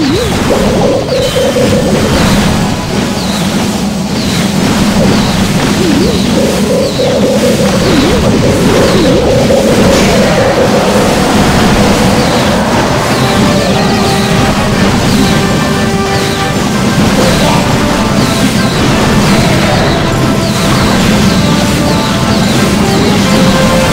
yeah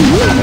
Yeah!